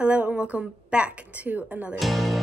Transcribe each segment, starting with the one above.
Hello and welcome back to another video.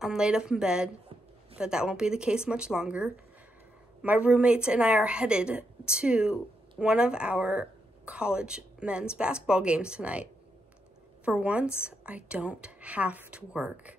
I'm laid up in bed, but that won't be the case much longer. My roommates and I are headed to one of our college men's basketball games tonight. For once, I don't have to work.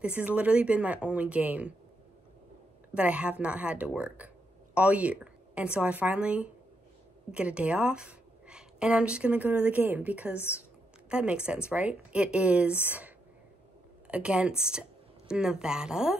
This has literally been my only game that I have not had to work all year. And so I finally get a day off and I'm just gonna go to the game because that makes sense, right? It is against Nevada.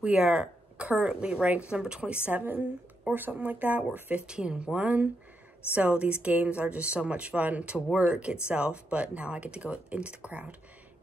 We are currently ranked number 27 or something like that. We're 15 and 1. So these games are just so much fun to work itself, but now I get to go into the crowd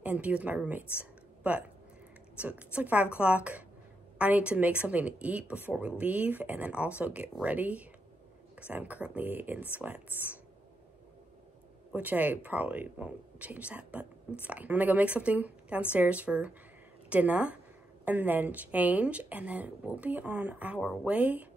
and be with my roommates. But so it's like 5 o'clock. I need to make something to eat before we leave and then also get ready because I'm currently in sweats. Which I probably won't change that, but it's fine. I'm gonna go make something downstairs for dinner and then change and then we'll be on our way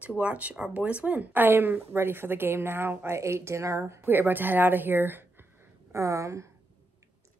to watch our boys win. I am ready for the game now. I ate dinner. We're about to head out of here. Um,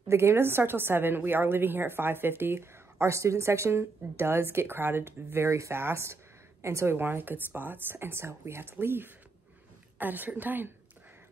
the game doesn't start till 7. We are leaving here at 5.50. Our student section does get crowded very fast. And so we wanted good spots. And so we have to leave at a certain time.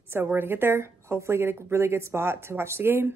So we're going to get there, hopefully get a really good spot to watch the game,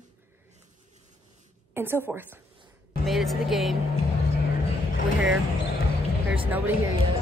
and so forth. Made it to the game. We're here. There's nobody here yet.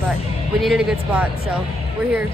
But we needed a good spot, so we're here.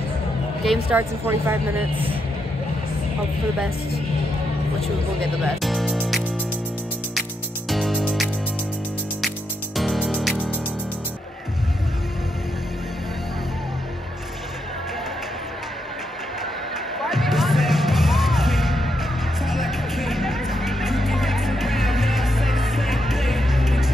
Game starts in 45 minutes. Hope for the best, which we will get the best.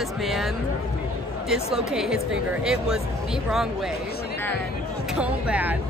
This man dislocate his finger. It was the wrong way and so bad.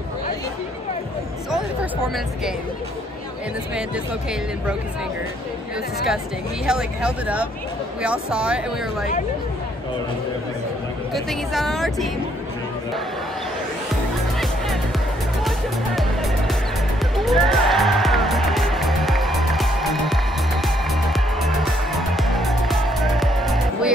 It's only the first four minutes of the game, and this man dislocated and broke his finger. It was disgusting. He held, like, held it up. We all saw it, and we were like, good thing he's not on our team.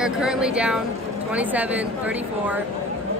Are currently down 27, 34.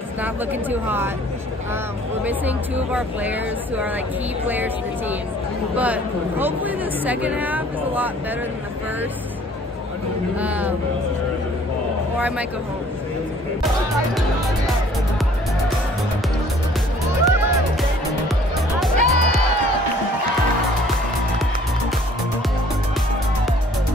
It's not looking too hot. Um, we're missing two of our players who are like key players for the team. But hopefully the second half is a lot better than the first. Um, or I might go home.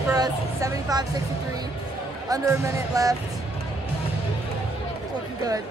Up for us. 75-63. Under a minute left. It's looking good.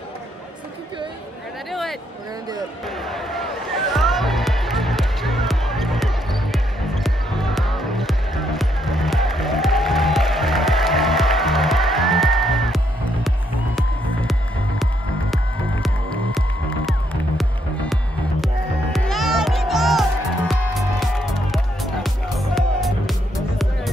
It's looking good. We're gonna do it. We're gonna do it.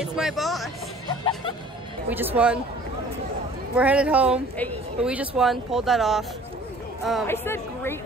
It's my boss. we just won. We're headed home, but we just won. Pulled that off. Um, I said great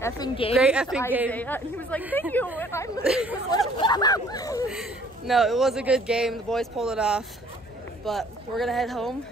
effing game. Great effing game. And he was like, thank you. And I was like, no, it was a good game. The boys pulled it off. But we're gonna head home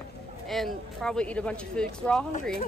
and probably eat a bunch of food because we're all hungry.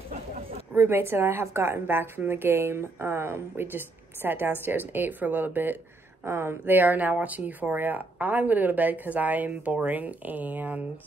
Roommates and I have gotten back from the game. Um, we just sat downstairs and ate for a little bit. Um, they are now watching Euphoria. I'm gonna go to bed because I am boring and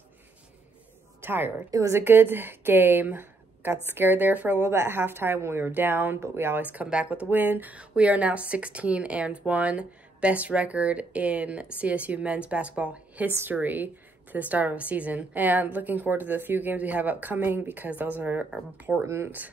tired. It was a good game. Got scared there for a little bit at halftime when we were down, but we always come back with a win. We are now 16 and 1, best record in CSU men's basketball history to the start of the season. And looking forward to the few games we have upcoming because those are important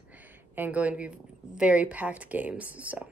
and going to be very packed games. So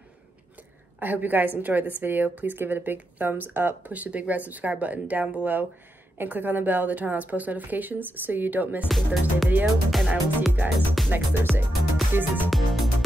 I hope you guys enjoyed this video. Please give it a big thumbs up, push the big red subscribe button down below, and click on the bell to turn on those post notifications so you don't miss a Thursday video. And I will see you guys next Thursday. Deuces.